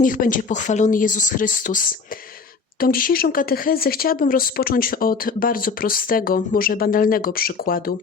Niech będzie pochwalony Jezus Chrystus. Tą dzisiejszą katechezę chciałabym rozpocząć od bardzo prostego, może banalnego przykładu.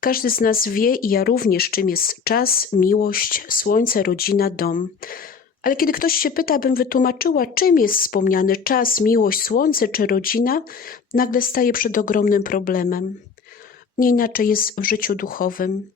Każdy z nas wie, i ja również, czym jest czas, miłość, słońce, rodzina, dom. Ale kiedy ktoś się pyta, bym wytłumaczyła, czym jest wspomniany czas, miłość, słońce czy rodzina, nagle staje przed ogromnym problemem. Nie inaczej jest w życiu duchowym.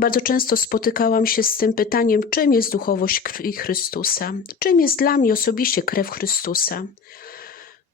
Bardzo często spotykałam się z tym pytaniem, czym jest duchowość krwi Chrystusa? Czym jest dla mnie osobiście krew Chrystusa?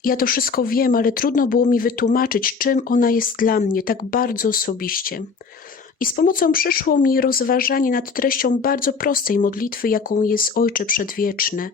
Ja to wszystko wiem, ale trudno było mi wytłumaczyć, czym ona jest dla mnie tak bardzo osobiście. I z pomocą przyszło mi rozważanie nad treścią bardzo prostej modlitwy, jaką jest Ojcze Przedwieczne,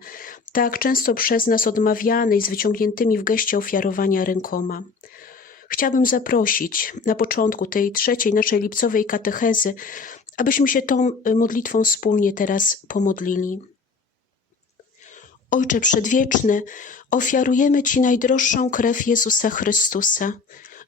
tak często przez nas odmawianej z wyciągniętymi w geście ofiarowania rękoma. Chciałabym zaprosić na początku tej trzeciej naszej lipcowej katechezy, abyśmy się tą modlitwą wspólnie teraz pomodlili. Ojcze Przedwieczny, ofiarujemy Ci najdroższą krew Jezusa Chrystusa.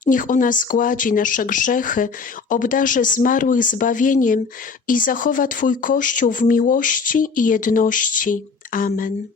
Niech ona zgładzi nasze grzechy, obdarzy zmarłych zbawieniem i zachowa Twój Kościół w miłości i jedności. Amen.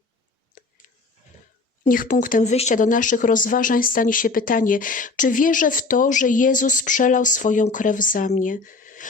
Niech punktem wyjścia do naszych rozważań stanie się pytanie, czy wierzę w to, że Jezus przelał swoją krew za mnie?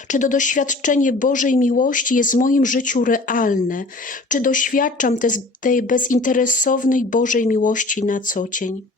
Czy to doświadczenie Bożej miłości jest w moim życiu realne? Czy doświadczam te, tej bezinteresownej Bożej miłości na co dzień?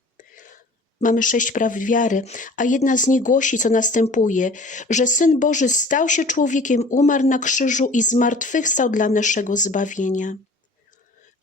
Mamy sześć praw wiary, a jedna z nich głosi, co następuje, że Syn Boży stał się człowiekiem, umarł na krzyżu i zmartwychwstał dla naszego zbawienia.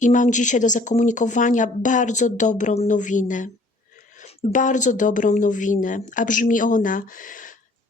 I mam dzisiaj do zakomunikowania bardzo dobrą nowinę. Bardzo dobrą nowinę, a brzmi ona: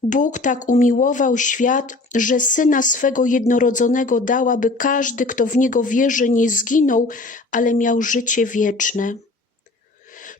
Bóg tak umiłował świat, że syna swego jednorodzonego dał, aby każdy, kto w niego wierzy, nie zginął, ale miał życie wieczne.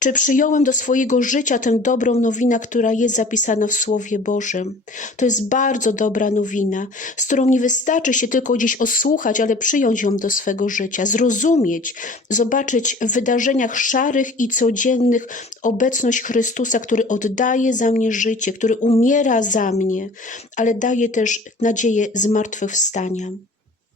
Czy przyjąłem do swojego życia tę dobrą nowinę, która jest zapisana w Słowie Bożym? To jest bardzo dobra nowina, z którą nie wystarczy się tylko gdzieś osłuchać, ale przyjąć ją do swego życia, zrozumieć, zobaczyć w wydarzeniach szarych i codziennych obecność Chrystusa, który oddaje za mnie życie, który umiera za mnie, ale daje też nadzieję zmartwychwstania.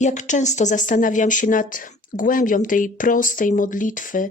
Jak często zastanawiam się nad głębią tej prostej modlitwy,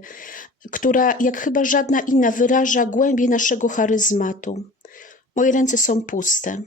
która jak chyba żadna inna wyraża głębię naszego charyzmatu. Moje ręce są puste,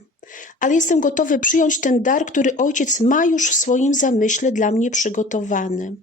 ale jestem gotowy przyjąć ten dar, który Ojciec ma już w swoim zamyśle dla mnie przygotowany.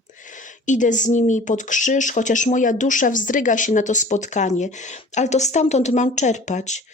Idę z nimi pod krzyż, chociaż moja dusza wzdryga się na to spotkanie, ale to stamtąd mam czerpać.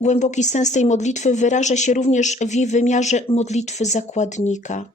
Głęboki sens tej modlitwy wyraża się również w jej wymiarze modlitwy zakładnika.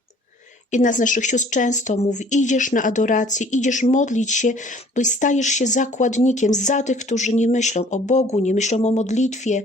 Jedna z naszych sióstr często mówi: Idziesz na adorację, idziesz modlić się, bo stajesz się zakładnikiem za tych, którzy nie myślą o Bogu, nie myślą o modlitwie,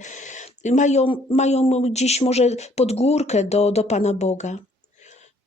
mają, mają gdzieś może podgórkę do, do Pana Boga.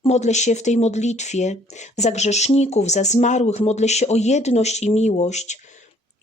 Modlę się w tej modlitwie za grzeszników, za zmarłych, modlę się o jedność i miłość.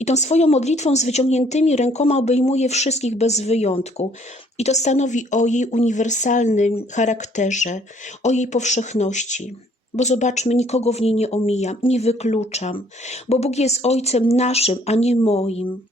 I tą swoją modlitwą z wyciągniętymi rękoma obejmuje wszystkich bez wyjątku. I to stanowi o jej uniwersalnym charakterze, o jej powszechności. Bo zobaczmy, nikogo w niej nie omijam, nie wykluczam, bo Bóg jest Ojcem naszym, a nie moim.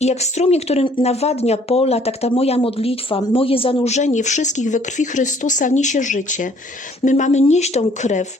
I jak strumień, którym nawadnia pola, tak ta moja modlitwa, moje zanurzenie wszystkich we krwi Chrystusa niesie życie. My mamy nieść tą krew.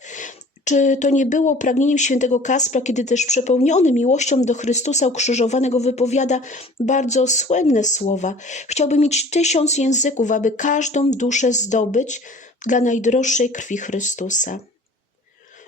Czy to nie było pragnieniem świętego Kaspra, kiedy też przepełniony miłością do Chrystusa ukrzyżowanego wypowiada bardzo słynne słowa? Chciałby mieć tysiąc języków, aby każdą duszę zdobyć dla najdroższej krwi Chrystusa.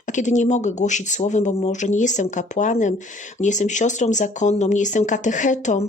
A kiedy nie mogę głosić słowem, bo może nie jestem kapłanem, nie jestem siostrą zakonną, nie jestem katechetą,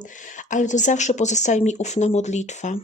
ale to zawsze pozostaje mi ufna modlitwa.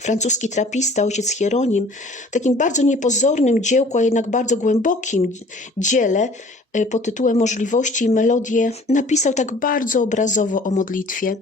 Francuski trapista, ojciec Hieronim, w takim bardzo niepozornym dziełku, a jednak bardzo głębokim dziele y, pod tytułem Możliwości i melodie napisał tak bardzo obrazowo o modlitwie.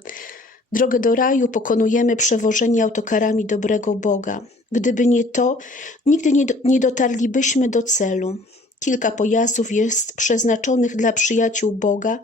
Drogę do raju pokonujemy przewożeni autokarami dobrego Boga. Gdyby nie to, nigdy nie, nie dotarlibyśmy do celu. Kilka pojazdów jest przeznaczonych dla przyjaciół Boga,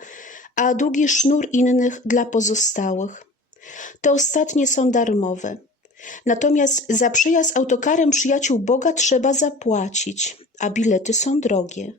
a długi sznur innych dla pozostałych. Te ostatnie są darmowe. Natomiast za przyjazd autokarem przyjaciół Boga trzeba zapłacić, a bilety są drogie.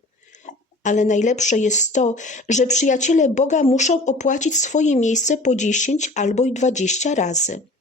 Ale najlepsze jest to, że przyjaciele Boga muszą opłacić swoje miejsce po dziesięć albo i dwadzieścia razy.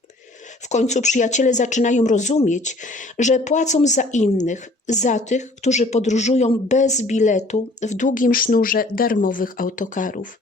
W końcu przyjaciele zaczynają rozumieć, że płacą za innych, za tych, którzy podróżują bez biletu w długim sznurze darmowych autokarów.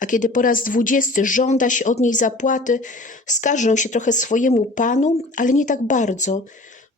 A kiedy po raz dwudziesty żąda się od niej zapłaty, skarżą się trochę swojemu panu, ale nie tak bardzo,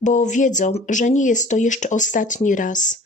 bo wiedzą, że nie jest to jeszcze ostatni raz.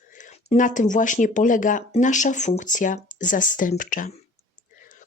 Na tym właśnie polega nasza funkcja zastępcza.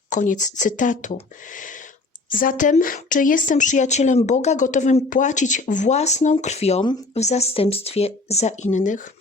Koniec cytatu. Zatem, czy jestem przyjacielem Boga, gotowym płacić własną krwią w zastępstwie za innych?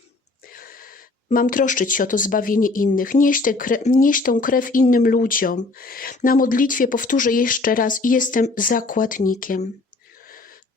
Mam troszczyć się o to zbawienie innych, nieść, tę krew, nieść tą krew innym ludziom. Na modlitwie powtórzę jeszcze raz: jestem zakładnikiem.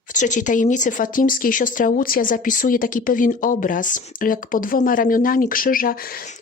W trzeciej tajemnicy fatimskiej siostra Łucja zapisuje taki pewien obraz, jak pod dwoma ramionami krzyża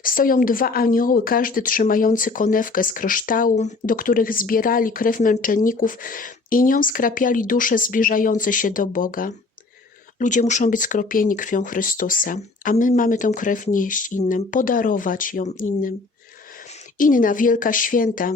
stoją dwa anioły, każdy trzymający konewkę z kryształu, do których zbierali krew męczenników i nią skrapiali dusze zbliżające się do Boga. Ludzie muszą być skropieni krwią Chrystusa, a my mamy tę krew nieść innym, podarować ją innym. Inna wielka święta,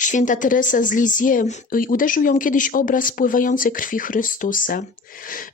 Święta Teresa z Lisieux uderzył ją kiedyś obraz pływającej krwi Chrystusa.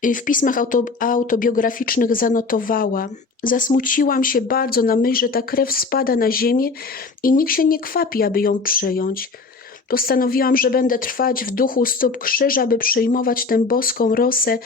W pismach auto, autobiograficznych zanotowała: Zasmuciłam się bardzo na myśl, że ta krew spada na ziemię i nikt się nie kwapi, aby ją przyjąć. Postanowiłam, że będę trwać w duchu stóp krzyża, by przyjmować tę boską rosę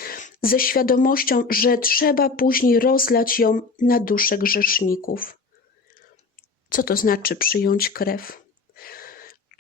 ze świadomością, że trzeba później rozlać ją na dusze grzeszników. Co to znaczy przyjąć krew?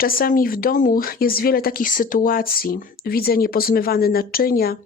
Czasami w domu jest wiele takich sytuacji. Widzę niepozmywane naczynia,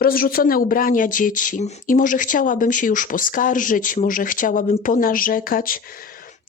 rozrzucone ubrania dzieci i może chciałabym się już poskarżyć, może chciałabym ponarzekać,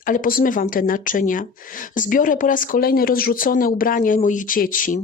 ale pozmywam te naczynia. Zbiorę po raz kolejny rozrzucone ubrania moich dzieci.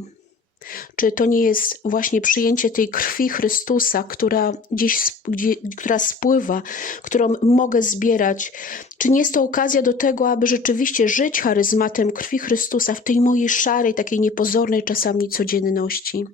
Czy to nie jest właśnie przyjęcie tej krwi Chrystusa, która gdzieś, gdzie, która spływa, którą mogę zbierać? Czy nie jest to okazja do tego, aby rzeczywiście żyć charyzmatem krwi Chrystusa w tej mojej szarej, takiej niepozornej czasami codzienności?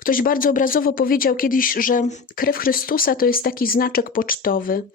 Ktoś bardzo obrazowo powiedział kiedyś, że krew Chrystusa to jest taki znaczek pocztowy,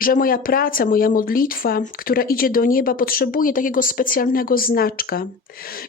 że moja praca, moja modlitwa, która idzie do nieba, potrzebuje takiego specjalnego znaczka.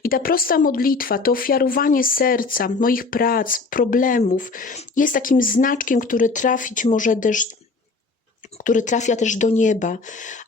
I ta prosta modlitwa, to ofiarowanie serca, moich prac, problemów, jest takim znaczkiem, który trafić może też który trafia też do nieba,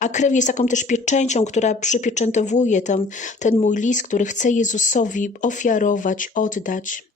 a krew jest taką też pieczęcią, która przypieczętowuje ten, ten mój list, który chcę Jezusowi ofiarować, oddać.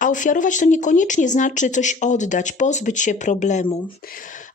A ofiarować to niekoniecznie znaczy coś oddać, pozbyć się problemu.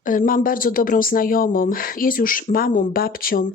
E, mam bardzo dobrą znajomą, jest już mamą, babcią.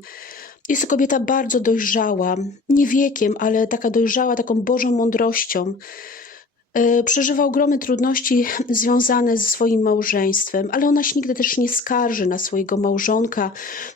Jest to kobieta bardzo dojrzała, nie wiekiem, ale taka dojrzała, taką Bożą mądrością. E, przeżywa ogromne trudności związane ze swoim małżeństwem, ale ona się nigdy też nie skarży na swojego małżonka,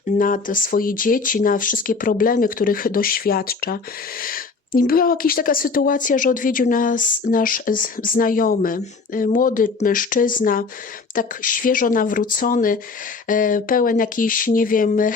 na swoje dzieci, na wszystkie problemy, których doświadcza. I była jakaś taka sytuacja, że odwiedził nas nasz znajomy, y, młody mężczyzna, tak świeżo nawrócony, y, pełen jakiejś, nie wiem, y,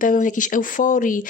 pełen jakiejś euforii,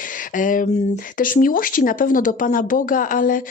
też miłości na pewno do Pana Boga, ale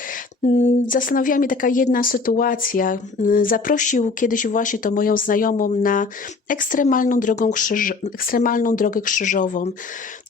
zastanawiała mnie taka jedna sytuacja. Zaprosił kiedyś właśnie to moją znajomą na ekstremalną, drogą krzyż, ekstremalną drogę krzyżową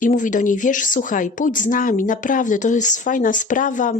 i mówi do niej, wiesz, słuchaj, pójdź z nami, naprawdę, to jest fajna sprawa,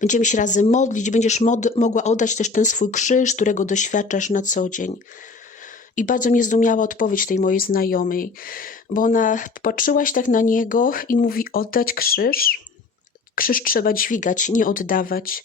Będziemy się razem modlić, będziesz mod- mogła oddać też ten swój krzyż, którego doświadczasz na co dzień. I bardzo mnie zdumiała odpowiedź tej mojej znajomej, bo ona patrzyła się tak na niego i mówi: Oddać krzyż? Krzyż trzeba dźwigać, nie oddawać.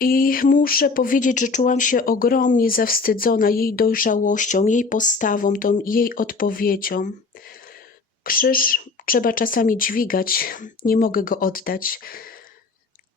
I muszę powiedzieć, że czułam się ogromnie zawstydzona jej dojrzałością, jej postawą, tą jej odpowiedzią. Krzyż trzeba czasami dźwigać, nie mogę go oddać.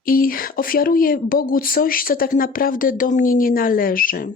I ofiaruję Bogu coś, co tak naprawdę do mnie nie należy,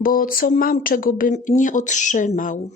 bo co mam, czego bym nie otrzymał.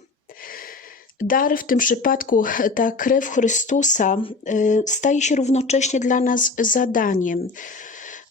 Dar w tym przypadku, ta krew Chrystusa, y, staje się równocześnie dla nas zadaniem.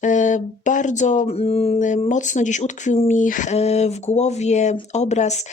E, bardzo mm, mocno dziś utkwił mi e, w głowie obraz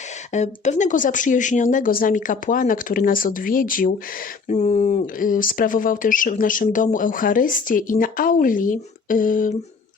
pewnego zaprzyjaźnionego z nami kapłana, który nas odwiedził. Sprawował też w naszym domu Eucharystię i na auli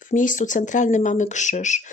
w miejscu centralnym mamy krzyż.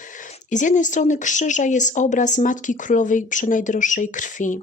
I z jednej strony krzyża jest obraz Matki Królowej Przenajdroższej Krwi.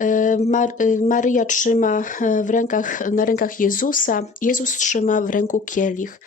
E, Mar- e, Maryja trzyma e, w rękach, na rękach Jezusa, Jezus trzyma w ręku kielich.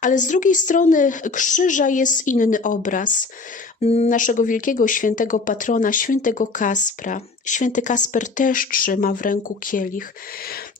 Ale z drugiej strony krzyża jest inny obraz naszego wielkiego świętego patrona, świętego Kaspra. Święty Kasper też trzyma w ręku kielich.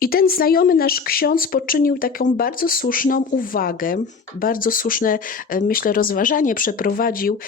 I ten znajomy nasz ksiądz poczynił taką bardzo słuszną uwagę, bardzo słuszne, myślę, rozważanie przeprowadził,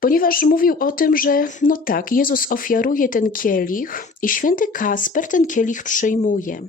ponieważ mówił o tym, że no tak, Jezus ofiaruje ten kielich i święty Kasper ten kielich przyjmuje.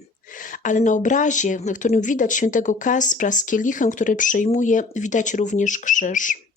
Ale na obrazie, na którym widać świętego Kaspra z kielichem, który przyjmuje, widać również krzyż.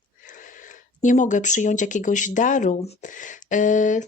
Nie mogę przyjąć jakiegoś daru, e,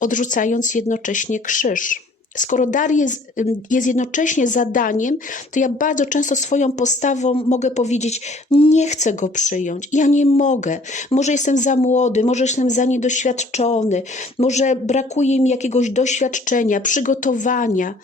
odrzucając jednocześnie krzyż. Skoro dar jest, jest jednocześnie zadaniem, to ja bardzo często swoją postawą mogę powiedzieć: Nie chcę go przyjąć, ja nie mogę. Może jestem za młody, może jestem za niedoświadczony, może brakuje mi jakiegoś doświadczenia, przygotowania,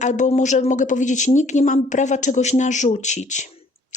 albo może mogę powiedzieć: Nikt nie mam prawa czegoś narzucić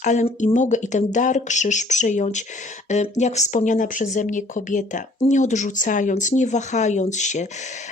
ale i mogę i ten dar krzyż przyjąć, y, jak wspomniana przeze mnie kobieta, nie odrzucając, nie wahając się,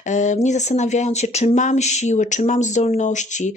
y, nie zastanawiając się, czy mam siły, czy mam zdolności,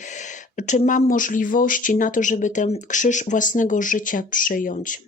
czy mam możliwości na to, żeby ten krzyż własnego życia przyjąć.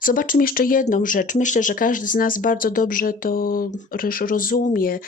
Zobaczmy jeszcze jedną rzecz. Myślę, że każdy z nas bardzo dobrze to rozumie,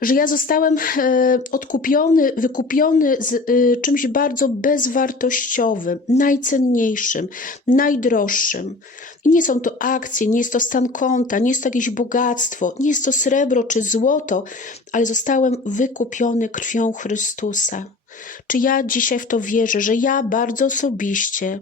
że ja zostałem e, odkupiony, wykupiony z e, czymś bardzo bezwartościowym, najcenniejszym, najdroższym. I nie są to akcje, nie jest to stan konta, nie jest to jakieś bogactwo, nie jest to srebro czy złoto, ale zostałem wykupiony krwią Chrystusa. Czy ja dzisiaj w to wierzę, że ja bardzo osobiście,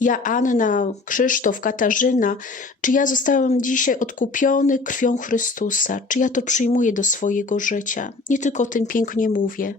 ja Anna, Krzysztof, Katarzyna, czy ja zostałem dzisiaj odkupiony krwią Chrystusa? Czy ja to przyjmuję do swojego życia? Nie tylko o tym pięknie mówię.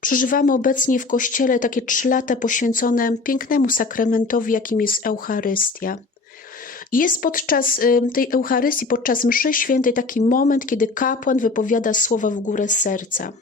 Przeżywamy obecnie w Kościele takie trzy lata poświęcone pięknemu sakramentowi, jakim jest Eucharystia. Jest podczas y, tej Eucharystii, podczas mszy świętej taki moment, kiedy kapłan wypowiada słowa w górę serca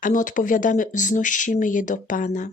a my odpowiadamy, wznosimy je do Pana.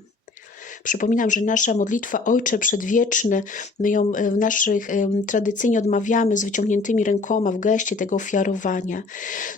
Przypominam, że nasza modlitwa Ojcze Przedwieczny, my ją e, w naszych tradycyjnie odmawiamy z wyciągniętymi rękoma w geście tego ofiarowania.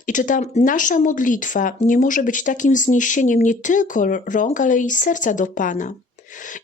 I czy ta nasza modlitwa nie może być takim wzniesieniem nie tylko rąk, ale i serca do Pana.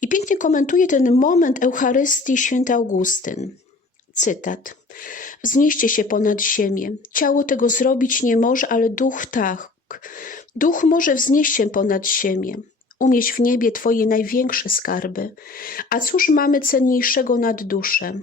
I pięknie komentuje ten moment Eucharystii święty Augustyn. Cytat. Wznieście się ponad ziemię. Ciało tego zrobić nie może, ale duch tak. Duch może wznieść się ponad ziemię, umieść w niebie Twoje największe skarby. A cóż mamy cenniejszego nad duszę?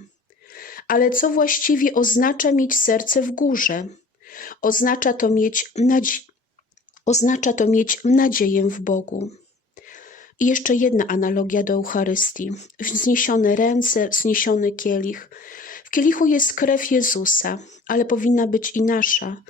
Ale co właściwie oznacza mieć serce w górze? Oznacza to mieć, nadzie- oznacza to mieć nadzieję w Bogu. I jeszcze jedna analogia do Eucharystii. Wzniesione ręce, wzniesiony kielich. Kielichu jest krew Jezusa, ale powinna być i nasza.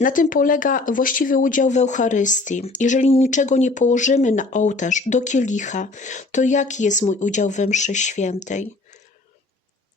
Na tym polega właściwy udział w Eucharystii. Jeżeli niczego nie położymy na ołtarz, do kielicha, to jaki jest mój udział we mszy świętej?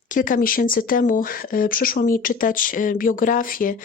Kilka miesięcy temu e, przyszło mi czytać e, biografię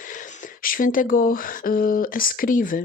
świętego e, Eskriwy.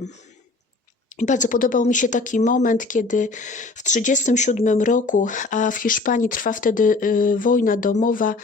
Bardzo podobał mi się taki moment, kiedy w 1937 roku, a w Hiszpanii trwa wtedy wojna domowa,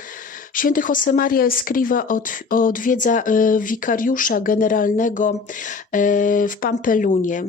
Święty Josemaria Escriva od, odwiedza e, wikariusza generalnego e, w Pampelunie.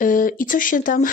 E, I co się tam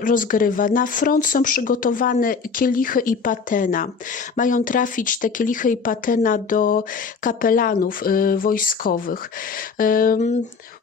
rozgrywa? Na front są przygotowane kielichy i patena. Mają trafić te kielichy i patena do kapelanów wojskowych.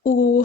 U,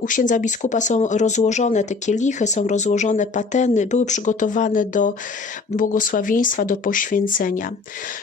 u księdza biskupa są rozłożone te kielichy, są rozłożone pateny, były przygotowane do błogosławieństwa, do poświęcenia.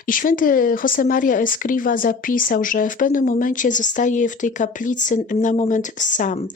I święty Josemaria Escriva zapisał, że w pewnym momencie zostaje w tej kaplicy na moment sam.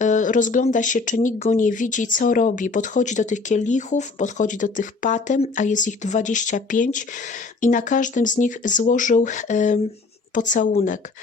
E, rozgląda się, czy nikt go nie widzi, co robi. Podchodzi do tych kielichów, podchodzi do tych patem, a jest ich 25 i na każdym z nich złożył pocałunek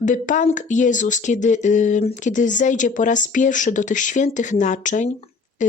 by Pan Jezus, kiedy, y, kiedy zejdzie po raz pierwszy do tych świętych naczyń,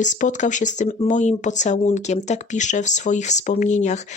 spotkał się z tym moim pocałunkiem. Tak pisze w swoich wspomnieniach,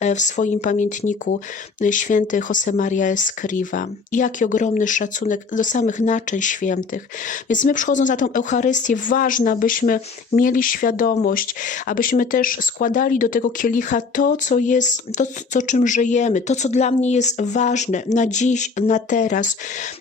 e, w swoim pamiętniku y, święty Josemaria Escriva. Jaki ogromny szacunek do samych naczyń świętych. Więc my przychodząc na tą Eucharystię, ważne, abyśmy mieli świadomość, abyśmy też składali do tego kielicha to, co jest, to, co czym żyjemy, to, co dla mnie jest ważne na dziś, na teraz.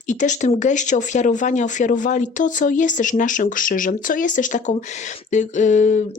I też w tym geście ofiarowania ofiarowali to, co jest też naszym krzyżem, co jest też taką, y, y,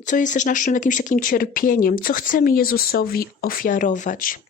co jest też naszym jakimś takim cierpieniem, co chcemy Jezusowi ofiarować.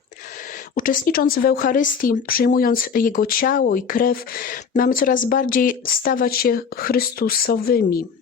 Uczestnicząc w Eucharystii, przyjmując Jego ciało i krew, mamy coraz bardziej stawać się Chrystusowymi.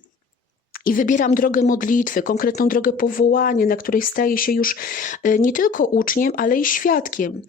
I wybieram drogę modlitwy, konkretną drogę powołania, na której staję się już e, nie tylko uczniem, ale i świadkiem.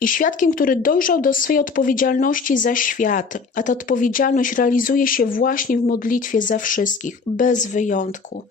I świadkiem, który dojrzał do swojej odpowiedzialności za świat, a ta odpowiedzialność realizuje się właśnie w modlitwie za wszystkich, bez wyjątku.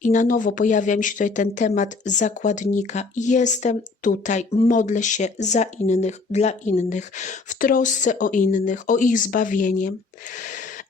I na nowo pojawia mi się tutaj ten temat zakładnika. Jestem tutaj, modlę się za innych, dla innych, w trosce o innych, o ich zbawienie.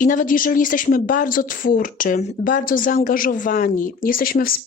I nawet jeżeli jesteśmy bardzo twórczy, bardzo zaangażowani, jesteśmy, w,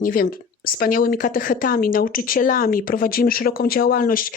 nie wiem, wspaniałymi katechetami, nauczycielami, prowadzimy szeroką działalność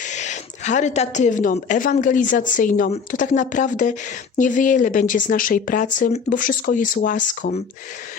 charytatywną, ewangelizacyjną, to tak naprawdę niewiele będzie z naszej pracy, bo wszystko jest łaską.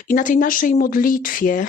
I na tej naszej modlitwie,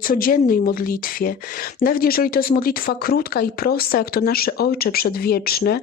codziennej modlitwie. Nawet jeżeli to jest modlitwa krótka i prosta, jak to nasze Ojcze Przedwieczne,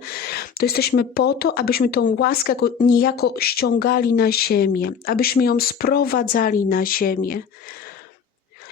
to jesteśmy po to, abyśmy tą łaskę niejako ściągali na ziemię, abyśmy ją sprowadzali na ziemię.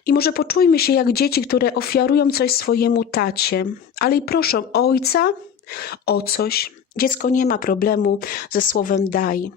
I może poczujmy się jak dzieci, które ofiarują coś swojemu tacie, ale i proszą ojca o coś. Dziecko nie ma problemu ze słowem daj.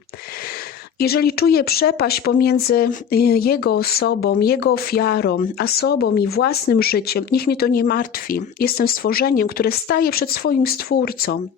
Jeżeli czuję przepaść pomiędzy y, Jego osobą, Jego ofiarą, a sobą i własnym życiem, niech mnie to nie martwi. Jestem stworzeniem, które staje przed swoim Stwórcą.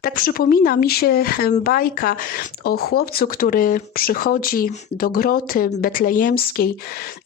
Tak przypomina mi się bajka o chłopcu, który przychodzi do groty betlejemskiej,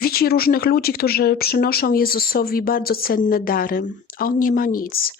widzi różnych ludzi, którzy przynoszą Jezusowi bardzo cenne dary, a on nie ma nic.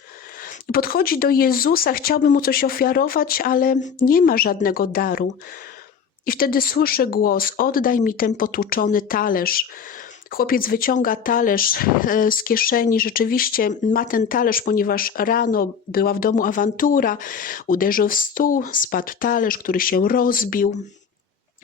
Podchodzi do Jezusa, chciałby mu coś ofiarować, ale nie ma żadnego daru. I wtedy słyszę głos: Oddaj mi ten potłuczony talerz. Chłopiec wyciąga talerz e, z kieszeni. Rzeczywiście ma ten talerz, ponieważ rano była w domu awantura. Uderzył w stół, spadł talerz, który się rozbił.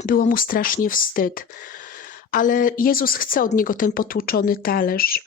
Było mu strasznie wstyd. Ale Jezus chce od niego ten potłuczony talerz.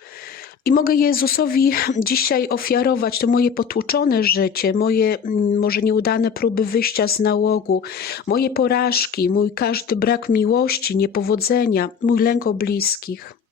I mogę Jezusowi dzisiaj ofiarować to moje potłuczone życie, moje mm, może nieudane próby wyjścia z nałogu, moje porażki, mój każdy brak miłości, niepowodzenia, mój lęk o bliskich.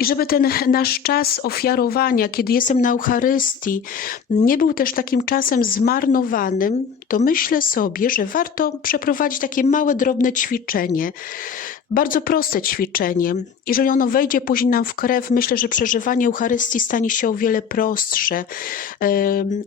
I żeby ten nasz czas ofiarowania, kiedy jestem na Eucharystii, nie był też takim czasem zmarnowanym, to myślę sobie, że warto przeprowadzić takie małe, drobne ćwiczenie. Bardzo proste ćwiczenie. Jeżeli ono wejdzie później nam w krew, myślę, że przeżywanie Eucharystii stanie się o wiele prostsze,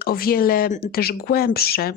o wiele też głębsze.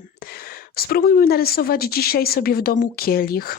Spróbujmy narysować dzisiaj sobie w domu kielich.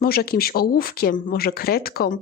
Może jakimś ołówkiem, może kredką,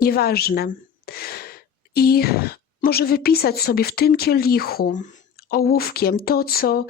nieważne. I może wypisać sobie w tym kielichu ołówkiem to, co,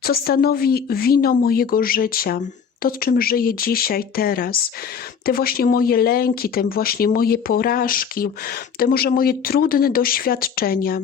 co stanowi wino mojego życia, to, czym żyję dzisiaj, teraz, te właśnie moje lęki, te właśnie moje porażki, te może moje trudne doświadczenia.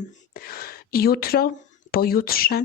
I jutro, pojutrze,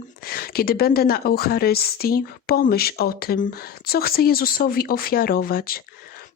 kiedy będę na Eucharystii, pomyśl o tym, co chcę Jezusowi ofiarować,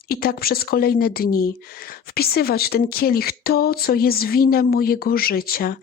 i tak przez kolejne dni wpisywać w ten kielich to, co jest winem mojego życia,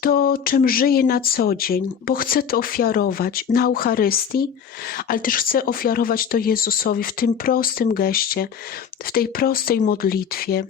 to, czym żyję na co dzień, bo chcę to ofiarować na Eucharystii, ale też chcę ofiarować to Jezusowi w tym prostym geście, w tej prostej modlitwie,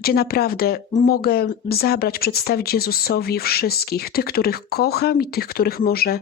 gdzie naprawdę mogę zabrać, przedstawić Jezusowi wszystkich, tych, których kocham i tych, których może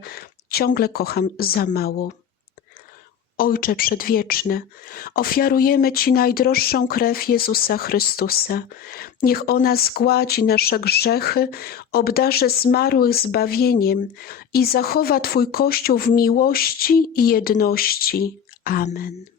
ciągle kocham za mało. Ojcze Przedwieczny, ofiarujemy Ci najdroższą krew Jezusa Chrystusa. Niech ona zgładzi nasze grzechy, obdarze zmarłych zbawieniem i zachowa Twój Kościół w miłości i jedności. Amen.